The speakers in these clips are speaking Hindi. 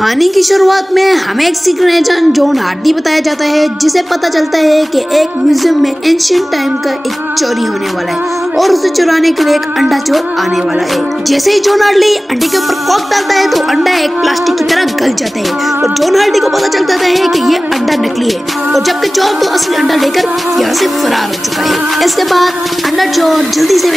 कहानी की शुरुआत में हमें एक सीक्रेट एजेंट जॉन हार्डी बताया जाता है, जिसे पता चलता है कि एक म्यूज़ियम में एंशियंट टाइम का एक चोरी होने वाला है और उसे चुराने के लिए एक अंडा चोर आने वाला है। जैसे ही जॉन हार्डी अंडे के ऊपर कॉक डालता है तो अंडा एक प्लास्टिक की तरह गल जाता है और जॉन हार्डी को पता चलता है कि ये अंडा नकली है और जबकि चोर तो असली अंडा लेकर यहाँ से फरार हो चुका है। इसके बाद अंडा चोर जल्दी से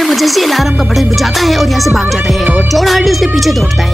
इमरजेंसी अलार्म का बटन बुझाता है और यहाँ से भाग जाता है और जॉन हार्डी उसके पीछे दौड़ता है।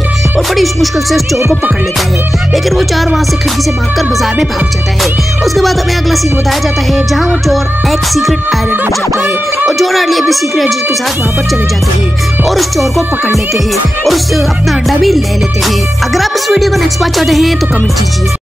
मुश्किल से उस चोर को पकड़ लेता है। लेकिन वो चोर वहाँ से खिड़की से भाग बाज़ार में भाग जाता है। उसके बाद हमें अगला सीन बताया जाता है, जहाँ वो चोर एक सीक्रेट आइलैंड में जाता है और जोन हार्डी अपने सीक्रेट एजेंट के साथ वहाँ पर चले जाते हैं और उस चोर को पकड़ लेते हैं और उससे अपना अंडा भी ले लेते हैं। अगर आप इस वीडियो को नेक्स्ट पार्ट चाहते हैं तो कमेंट कीजिए।